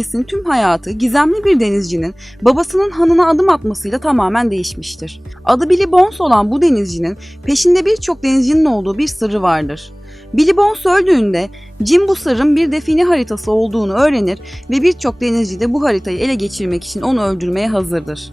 Hopkins'in tüm hayatı gizemli bir denizcinin babasının hanına adım atmasıyla tamamen değişmiştir. Adı Billy Bones olan bu denizcinin peşinde birçok denizcinin olduğu bir sırrı vardır. Billy Bones öldüğünde Jim bu sırrın bir define haritası olduğunu öğrenir ve birçok denizci de bu haritayı ele geçirmek için onu öldürmeye hazırdır.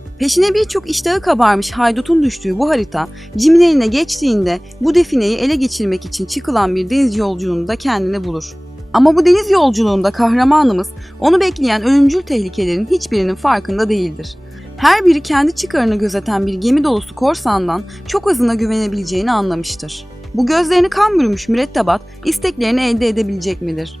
Peşine birçok iştahı kabarmış haydutun düştüğü bu harita, Jim'in eline geçtiğinde bu defineyi ele geçirmek için çıkılan bir deniz yolculuğunda kendini bulur. Ama bu deniz yolculuğunda kahramanımız onu bekleyen ölümcül tehlikelerin hiçbirinin farkında değildir. Her biri kendi çıkarını gözeten bir gemi dolusu korsandan çok azına güvenebileceğini anlamıştır. Bu gözlerini kan bürümüş mürettebat isteklerini elde edebilecek midir?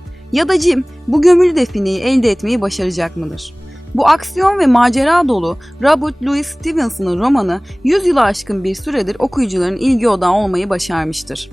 Ya da Jim bu gömülü defineyi elde etmeyi başaracak mıdır? Bu aksiyon ve macera dolu Robert Louis Stevenson'ın romanı 100 yılı aşkın bir süredir okuyucuların ilgi odağı olmayı başarmıştır.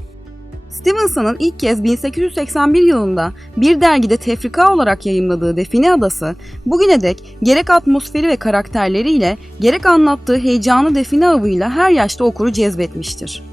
Stevenson'ın ilk kez 1881 yılında bir dergide tefrika olarak yayımladığı Define Adası, bugüne dek gerek atmosferi ve karakterleriyle gerek anlattığı heyecanlı define avıyla her yaşta okuru cezbetmiştir.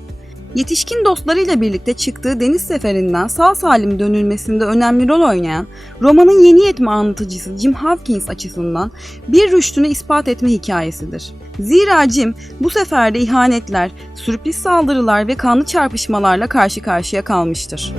Yetişkin dostlarıyla birlikte çıktığı deniz seferinden sağ salim dönülmesinde önemli rol oynayan romanın yeni yetme anlatıcısı Jim Hawkins açısından bir rüştünü ispat etme hikayesidir. Zira Jim bu sefer de ihanetler, sürpriz saldırılar ve kanlı çarpışmalarla karşı karşıya kalmıştır.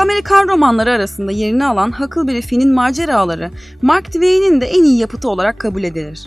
Amerikan romanları arasında yerini alan Huckleberry Finn'in maceraları Mark Twain'in de en iyi yapıtı olarak kabul edilir.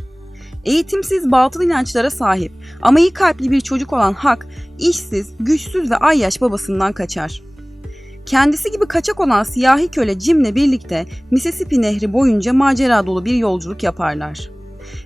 Eğitimsiz batıl inançlara sahip ama iyi kalpli bir çocuk olan Huck, işsiz, güçsüz ve ayyaş babasından kaçar. Kendisi gibi kaçak olan siyahi köle Jim'le birlikte Mississippi Nehri boyunca macera dolu bir yolculuk yaparlar.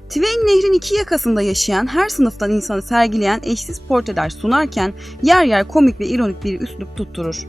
Twain nehrin iki yakasında yaşayan her sınıftan insanı sergileyen eşsiz portreler sunarken yer yer komik ve ironik bir üslup tutturur.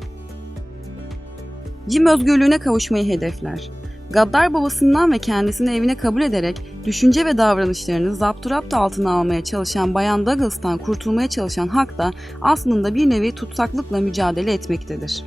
Jim özgürlüğüne kavuşmayı hedefler. Gaddar babasından ve kendisini evine kabul ederek düşünce ve davranışlarını zapturapt altına almaya çalışan Bayan Douglas'tan kurtulmaya çalışan Huck da aslında bir nevi tutsaklıkla mücadele etmektedir.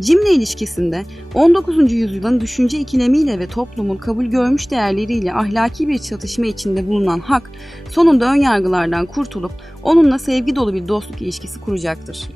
Jim'le ilişkisinde 19. yüzyılın düşünce ikilemiyle ve toplumun kabul görmüş değerleriyle ahlaki bir çatışma içinde bulunan Huck, sonunda ön yargılardan kurtulup onunla sevgi dolu bir dostluk ilişkisi kuracaktır.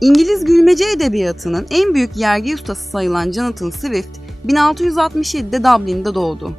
İngiliz gülmece edebiyatının en büyük yergi ustası sayılan Jonathan Swift, 1667'de Dublin'de doğdu.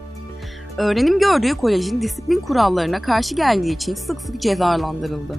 Öğrenim gördüğü kolejin disiplin kurallarına karşı geldiği için sık sık cezalandırıldı.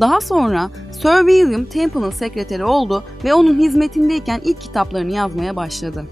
Daha sonra Sir William Temple'ın sekreteri oldu ve onun hizmetindeyken ilk kitaplarını yazmaya başladı.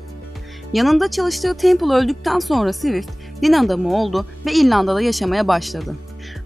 Yanında çalıştığı Temple öldükten sonra Swift din adamı oldu ve İrlanda'da yaşamaya başladı.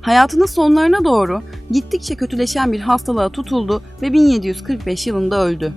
Hayatının sonlarına doğru gittikçe kötüleşen bir hastalığa tutuldu ve 1745 yılında öldü.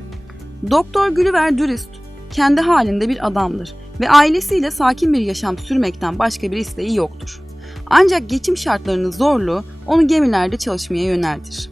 Doktor Gulliver dürüst, kendi halinde bir adamdır ve ailesiyle sakin bir yaşam sürmekten başka bir isteği yoktur. Ancak geçim şartlarının zorluğu onu gemilerde çalışmaya yöneltir.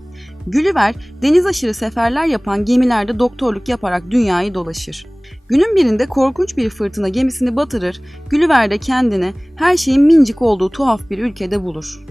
Gulliver deniz aşırı seferler yapan gemilerde doktorluk yaparak dünyayı dolaşır. Günün birinde korkunç bir fırtına gemisini batırır, Gulliver de kendini her şeyin mincik olduğu tuhaf bir ülkede bulur.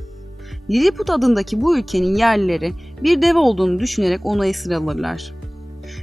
Lilliput adındaki bu ülkenin yerlileri bir dev olduğunu düşünerek onu esir alırlar.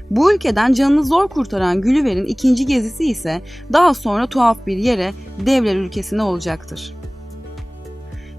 Bu ülkeden canını zor kurtaran Gulliver'in ikinci gezisi ise daha sonra tuhaf bir yere devler ülkesine olacaktır.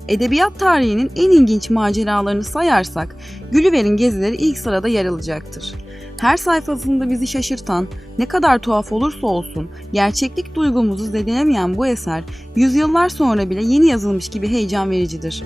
Edebiyat tarihinin en ilginç maceralarını sayarsak Gulliver'in gezileri ilk sırada yer alacaktır. Her sayfasında bizi şaşırtan, ne kadar tuhaf olursa olsun gerçeklik duygumuzu zedelemeyen bu eser yüzyıllar sonra bile yeni yazılmış gibi heyecan vericidir.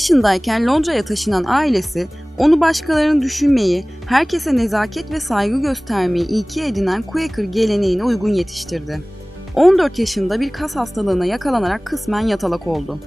Yaşındayken Londra'ya taşınan ailesi onu başkalarını düşünmeyi, herkese nezaket ve saygı göstermeyi ilki edinen Quaker geleneğine uygun yetiştirdi. 14 yaşında bir kas hastalığına yakalanarak kısmen yatalak oldu.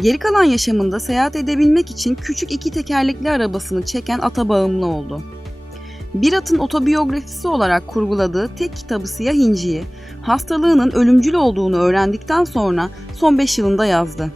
Geri kalan yaşamında seyahat edebilmek için küçük iki tekerlekli arabasını çeken ata bağımlı oldu. Bir atın otobiyografisi olarak kurguladığı tek kitabı Siyah İnci'yi hastalığının ölümcül olduğunu öğrendikten sonra son 5 yılında yazdı.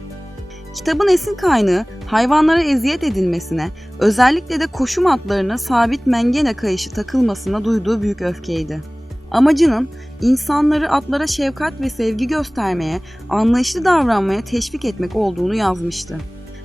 Kitabın esin kaynağı hayvanlara eziyet edilmesine, özellikle de koşum atlarına sabit mengene kayışı takılmasına duyduğu büyük öfkeydi. Amacının insanları atlara şefkat ve sevgi göstermeye, anlayışlı davranmaya teşvik etmek olduğunu yazmıştı.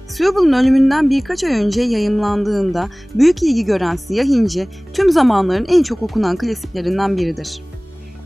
Sewell'ın ölümünden birkaç ay önce yayımlandığında büyük ilgi gören Siyah İnci tüm zamanların en çok okunan klasiklerinden biridir.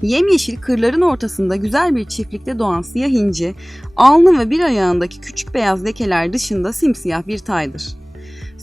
Yemyeşil kırların ortasında güzel bir çiftlikte doğan siyah inci, alnı ve bir ayağındaki küçük beyaz lekeler dışında simsiyah bir taydır.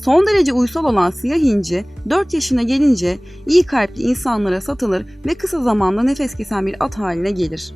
Son derece uysal olan siyah inci 4 yaşına gelince iyi kalpli insanlara satılır ve kısa zamanda nefes kesen bir at haline gelir.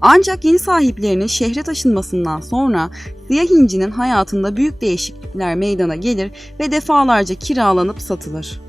Ancak yeni sahiplerinin şehre taşınmasından sonra siyah incinin hayatında büyük değişiklikler meydana gelir ve defalarca kiralanıp satılır.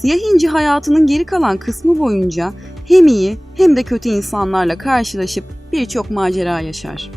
Siyah inci hayatının geri kalan kısmı boyunca hem iyi hem de kötü insanlarla karşılaşıp birçok macera yaşar.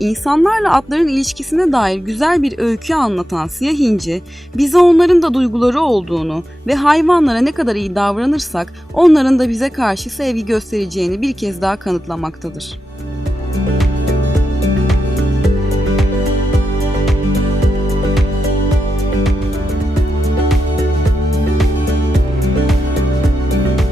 İnsanlarla atların ilişkisine dair güzel bir öykü anlatan Siyah İnci, bize onların da duyguları olduğunu ve hayvanlara ne kadar iyi davranırsak onların da bize karşı sevgi göstereceğini bir kez daha kanıtlamaktadır.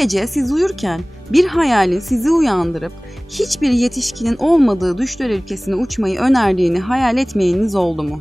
Gece siz uyurken bir hayalin sizi uyandırıp hiçbir yetişkinin olmadığı düşler ülkesine uçmayı önerdiğini hayal etmeyeniz oldu mu?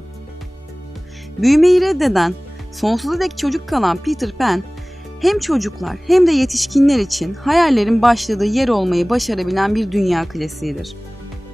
Büyümeyi reddeden, sonsuza dek çocuk kalan Peter Pan, hem çocuklar hem de yetişkinler için hayallerin başladığı yer olmayı başarabilen bir dünya klasiğidir.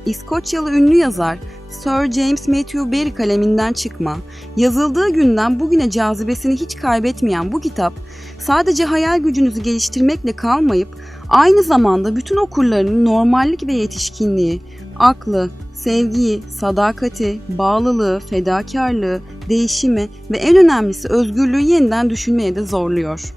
İskoçyalı ünlü yazar Sir James Matthew Barrie kaleminden çıkma, yazıldığı günden bugüne cazibesini hiç kaybetmeyen bu kitap, sadece hayal gücünüzü geliştirmekle kalmayıp aynı zamanda bütün okurlarının normallik ve yetişkinliği, aklı, sevgiyi, sadakati, bağlılığı, fedakarlığı, değişimi ve en önemlisi özgürlüğü yeniden düşünmeye de zorluyor.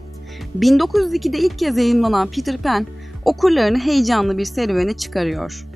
1902'de ilk kez yayınlanan Peter Pan, okurlarını heyecanlı bir serüvene çıkarıyor.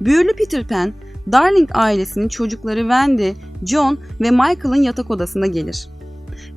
Büyülü Peter Pan, Darling ailesinin çocukları Wendy, John ve Michael'ın yatak odasına gelir.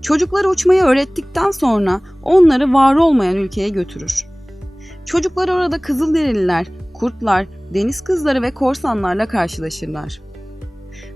Çocukları uçmayı öğrettikten sonra onları var olmayan ülkeye götürür. Çocuklar orada Kızılderililer, kurtlar, deniz kızları ve korsanlarla karşılaşırlar.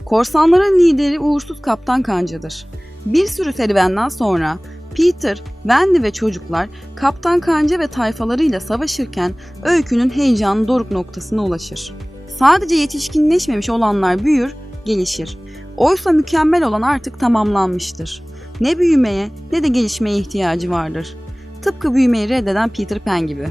Korsanların lideri uğursuz Kaptan Kanca'dır. Bir sürü serüvenden sonra Peter, Wendy ve çocuklar Kaptan Kanca ve tayfalarıyla savaşırken öykünün heyecanlı doruk noktasına ulaşır. Sadece yetişkinleşmemiş olanlar büyür, gelişir. Oysa mükemmel olan artık tamamlanmıştır. Ne büyümeye ne de gelişmeye ihtiyacı vardır. Tıpkı büyümeyi reddeden Peter Pan gibi.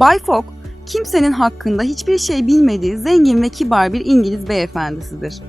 Bay Fogg, kimsenin hakkında hiçbir şey bilmediği zengin ve kibar bir İngiliz beyefendisidir.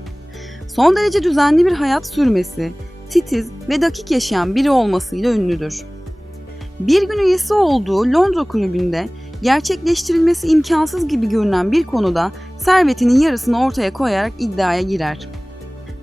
Son derece düzenli bir hayat sürmesi, titiz ve dakik yaşayan biri olmasıyla ünlüdür. Bir gün üyesi olduğu Londra kulübünde gerçekleştirilmesi imkansız gibi görünen bir konuda servetinin yarısını ortaya koyarak iddiaya girer.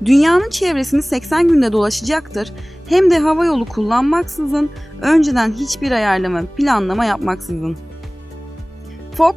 Dünyanın çevresini 80 günde dolaşacaktır hem de hava yolu kullanmaksızın önceden hiçbir ayarlama, planlama yapmaksızın. Fogg,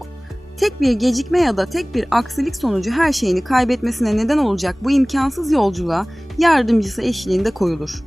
tek bir gecikme ya da tek bir aksilik sonucu her şeyini kaybetmesine neden olacak bu imkansız yolculuğa yardımcısı eşliğinde koyulur.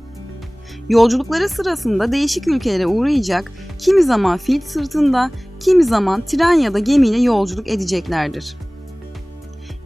Yolculukları sırasında değişik ülkelere uğrayacak, kimi zaman fil sırtında, kimi zaman tren ya da gemiyle yolculuk edeceklerdir.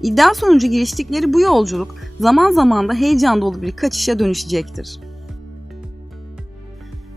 İddia sonucu giriştikleri bu yolculuk zaman zaman da heyecan dolu bir kaçışa dönüşecektir.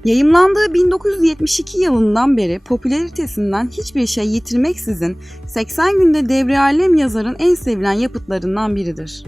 Yayımlandığı 1972 yılından beri popülaritesinden hiçbir şey yitirmeksizin 80 günde devre alem yazarın en sevilen yapıtlarından biridir.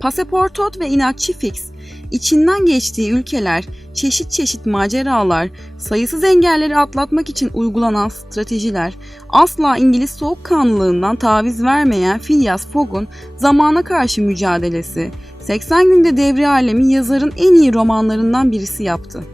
Pasaportot ve inatçı Fix, içinden geçtiği ülkeler, çeşit çeşit maceralar, sayısız engelleri atlatmak için uygulanan stratejiler, asla İngiliz soğukkanlılığından taviz vermeyen Phileas Fogg'un zamana karşı mücadelesi, 80 günde devre alemi yazarın en iyi romanlarından birisi yaptı.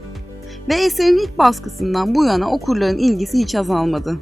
Ve eserin ilk baskısından bu yana okurların ilgisi hiç azalmadı.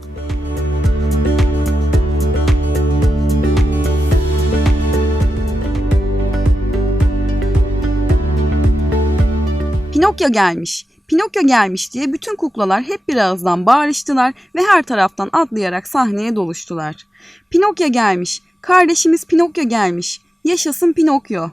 Pinokyo gelmiş, Pinokyo gelmiş diye bütün kuklalar hep bir ağızdan bağırıştılar ve her taraftan atlayarak sahneye doluştular. Pinokyo gelmiş, kardeşimiz Pinokyo gelmiş, yaşasın Pinokyo.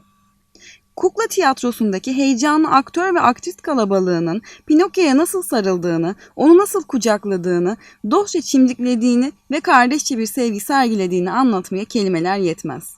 Kukla tiyatrosundaki heyecanlı aktör ve aktris kalabalığının Pinokyo'ya nasıl sarıldığını, onu nasıl kucakladığını, dostça çimdiklediğini ve kardeşçe bir sevgi sergilediğini anlatmaya kelimeler yetmez.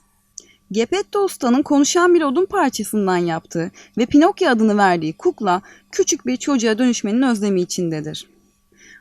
Geppetto Usta'nın konuşan bir odun parçasından yaptığı ve Pinokyo adını verdiği kukla küçük bir çocuğa dönüşmenin özlemi içindedir.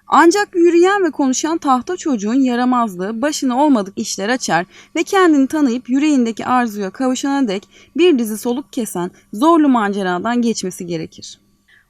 Ancak yürüyen ve konuşan tahta çocuğun yaramazlığı başına olmadık işler açar ve kendini tanıyıp yüreğindeki arzuya kavuşana dek bir dizi soluk kesen zorlu maceradan geçmesi gerekir.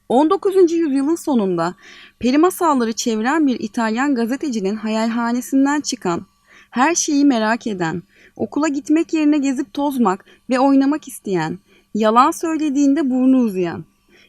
19. yüzyılın sonunda peri masalları çeviren bir İtalyan gazetecinin hayalhanesinden çıkan, her şeyi merak eden, okula gitmek yerine gezip tozmak ve oynamak isteyen, yalan söylediğinde burnu uzayan,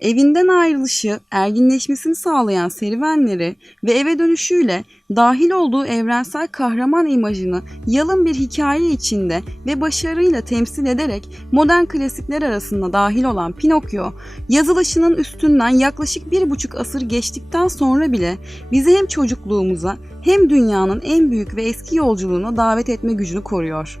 evinden ayrılışı, erginleşmesini sağlayan serüvenleri ve eve dönüşüyle dahil olduğu evrensel kahraman imajını yalın bir hikaye içinde ve başarıyla temsil ederek modern klasikler arasında dahil olan Pinokyo, yazılışının üstünden yaklaşık bir buçuk asır geçtikten sonra bile bizi hem çocukluğumuza hem dünyanın en büyük ve eski yolculuğuna davet etme gücünü koruyor.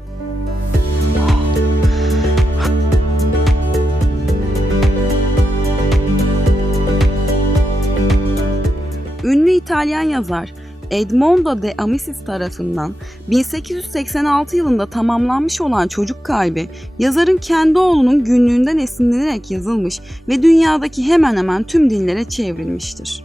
Ünlü İtalyan yazar Edmondo de Amicis tarafından 1886 yılında tamamlanmış olan Çocuk Kalbi, yazarın kendi oğlunun günlüğünden esinlenerek yazılmış ve dünyadaki hemen hemen tüm dillere çevrilmiştir.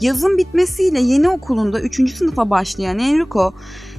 Yazın bitmesiyle yeni okulunda 3. sınıfa başlayan Enrico,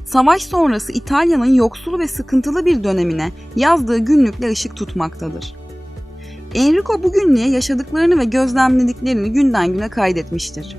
savaş sonrası İtalya'nın yoksul ve sıkıntılı bir dönemine yazdığı günlükle ışık tutmaktadır. Enrico bu günlüğe yaşadıklarını ve gözlemlediklerini günden güne kaydetmiştir.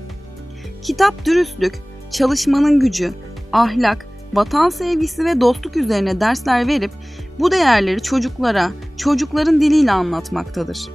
Kitap dürüstlük, çalışmanın gücü, ahlak, vatan sevgisi ve dostluk üzerine dersler verip bu değerleri çocuklara, çocukların diliyle anlatmaktadır.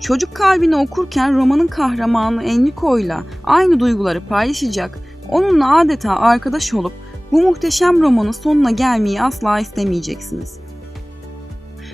Çocuk kalbini okurken romanın kahramanı Enrico ile aynı duyguları paylaşacak, onunla adeta arkadaş olup bu muhteşem romanın sonuna gelmeyi asla istemeyeceksiniz.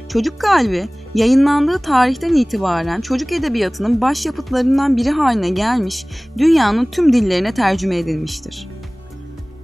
Çocuk Kalbi yayınlandığı tarihten itibaren çocuk edebiyatının başyapıtlarından biri haline gelmiş, dünyanın tüm dillerine tercüme edilmiştir.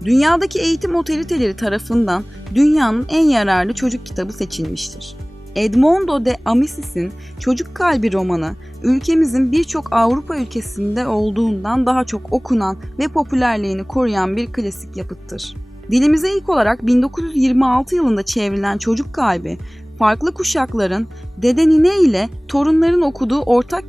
Dünyadaki eğitim otoriteleri tarafından dünyanın en yararlı çocuk kitabı seçilmiştir. Edmondo de Amisis'in Çocuk Kalbi romanı ülkemizin birçok Avrupa ülkesinde olduğundan daha çok okunan ve popülerliğini koruyan bir klasik yapıttır. Dilimize ilk olarak 1926 yılında çevrilen Çocuk Kalbi, farklı kuşakların dede nine ile torunların okuduğu ortak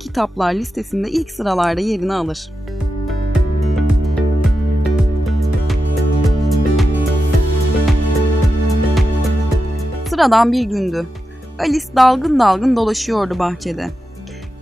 kitaplar listesinde ilk sıralarda yerini alır. Sıradan bir gündü. Alice dalgın dalgın dolaşıyordu bahçede.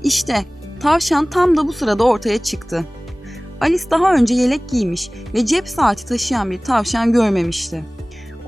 İşte tavşan tam da bu sırada ortaya çıktı. Alice daha önce yelek giymiş ve cep saati taşıyan bir tavşan görmemişti.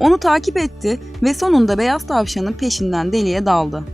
Onu takip etti ve sonunda beyaz tavşanın peşinden deliye daldı.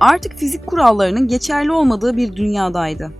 Artık fizik kurallarının geçerli olmadığı bir dünyadaydı.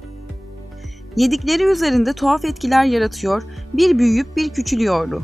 Yedikleri üzerinde tuhaf etkiler yaratıyor, bir büyüyüp bir küçülüyordu.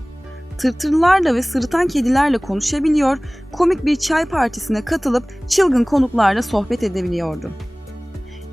Tırtırlarla ve sırıtan kedilerle konuşabiliyor, komik bir çay partisine katılıp çılgın konuklarla sohbet edebiliyordu.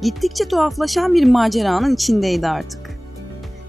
Gittikçe tuhaflaşan bir maceranın içindeydi artık.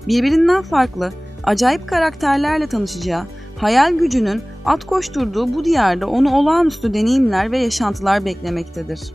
Birbirinden farklı, acayip karakterlerle tanışacağı, hayal gücünün at koşturduğu bu diyarda onu olağanüstü deneyimler ve yaşantılar beklemektedir.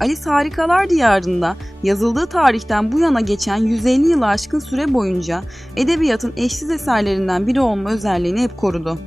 Alice Harikalar Diyarı'nda yazıldığı tarihten bu yana geçen 150 yılı aşkın süre boyunca edebiyatın eşsiz eserlerinden biri olma özelliğini hep korudu.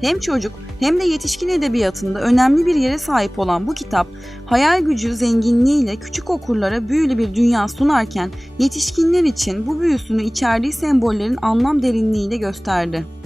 Hem çocuk hem de yetişkin edebiyatında önemli bir yere sahip olan bu kitap, hayal gücü zenginliğiyle küçük okurlara büyülü bir dünya sunarken yetişkinler için bu büyüsünü içerdiği sembollerin anlam derinliğiyle gösterdi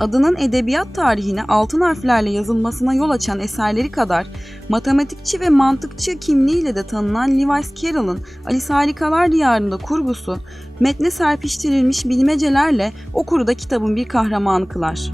adının edebiyat tarihine altın harflerle yazılmasına yol açan eserleri kadar matematikçi ve mantıkçı kimliğiyle de tanınan Lewis Carroll'ın Alice Harikalar Diyarı'nda kurgusu metne serpiştirilmiş bilmecelerle okuru da kitabın bir kahramanı kılar.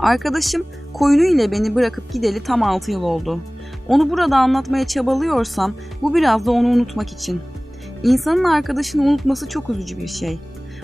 Arkadaşım koyunu ile beni bırakıp gideli tam 6 yıl oldu. Onu burada anlatmaya çabalıyorsam bu biraz da onu unutmak için. İnsanın arkadaşını unutması çok üzücü bir şey.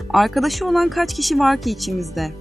Arkadaşı olan kaç kişi var ki içimizde?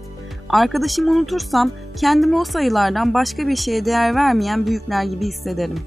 Arkadaşımı unutursam kendimi o sayılardan başka bir şeye değer vermeyen büyükler gibi hissederim.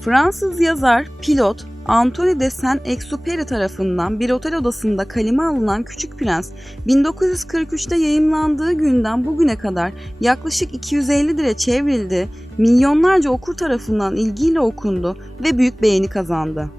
Fransız yazar, pilot Anthony de Saint-Exupéry tarafından bir otel odasında kaleme alınan Küçük Prens, 1943'te yayımlandığı günden bugüne kadar yaklaşık 250 lira çevrildi, milyonlarca okur tarafından ilgiyle okundu ve büyük beğeni kazandı.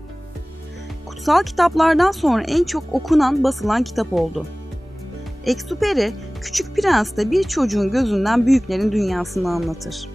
kutsal kitaplardan sonra en çok okunan basılan kitap oldu. Exuperi, Küçük Prens'te bir çocuğun gözünden büyüklerin dünyasını anlatır.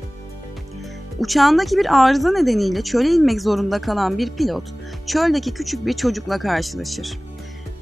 Uçağındaki bir arıza nedeniyle çöle inmek zorunda kalan bir pilot, çöldeki küçük bir çocukla karşılaşır.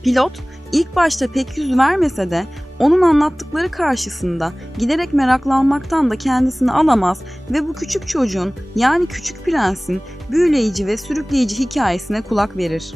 Pilot, ilk başta pek yüz vermese de onun anlattıkları karşısında giderek meraklanmaktan da kendisini alamaz ve bu küçük çocuğun yani küçük prensin büyüleyici ve sürükleyici hikayesine kulak verir.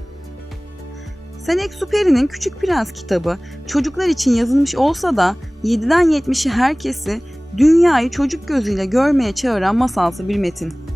Saint-Exupéry'nin Küçük Prens kitabı çocuklar için yazılmış olsa da 7'den 70'i herkesi dünyayı çocuk gözüyle görmeye çağıran masalsı bir metin.